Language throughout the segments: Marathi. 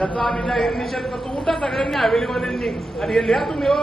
त्याचा आम्ही जाहीर निषेध करतो उठा सगळ्यांनी हवेलीवाल्यांनी आणि हे लिहा तुम्ही हो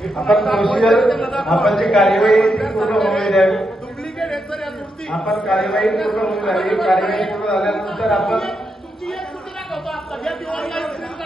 हे आपण प्रोसिजर- जी कार्यवाही पूर्ण होऊ द्यावी. डुप्लिकेट आहेत या आपण कार्यवाही पूर्ण होऊ द्यावी. कार्यवाही पूर्ण झाल्यानंतर आपण- तुमची एक चुकी दाखवतो आता.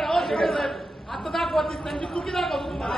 हो, साहेब. दाखवा ती त्यांची चुकी दाखवतो तुम्हाला.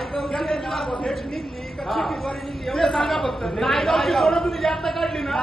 सांगा फक्त नायगावची तुम्ही जी आता काढली ना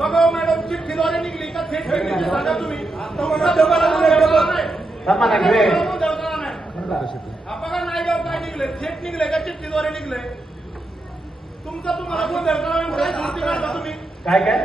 बघा हो मॅडम चिठ्ठीद्वारे निघली का थेट निघली सांगा तुम्ही तुमचा तुम्हाला गोंधळ नाही. थांबा ना, घे. नाही. नायगाव काय निघले? थेट निघले का? चिठ्ठीद्वारे निघले? तुमचा तुम्हाला गोंधळ करा नाही काढता तुम्ही? काय काय?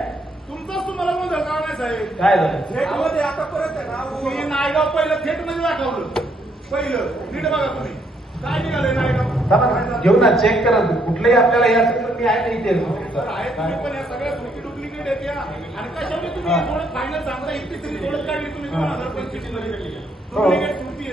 तुमचाच तुम्हाला गोंधळ करा नाही साहेब? काय झालं? थेटमध्ये आता परत आहे ना तुम्ही नायगाव पहिलं थेटमध्ये दाखवलं. पहिलं. नीट बघा तुम्ही. काय निघालंय नायगाव घेऊ ना चेक करा. कुठलंही आपल्याला हे तर मी आहे ना इथे. तर आहे. तुम्ही पण या सगळ्या चुकी डुप्लिकेट आहेत या. आणि कशामुळे तुम्ही थोडं फायनल सांगता? ही तिसरी थोडं काढली तुम्ही दोन हजार पंचवीसमध्ये.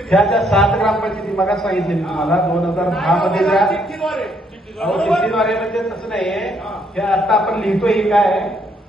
त्या ज्या सात ग्रामपंचायती मगा सांगितले मी तुम्हाला. दोन हजार दहा मध्ये ज्या चिठ्ठीद्वारे. म्हणजे तसं नाही हे. आता आपण लिहितोय हे काय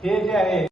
हे जे आहे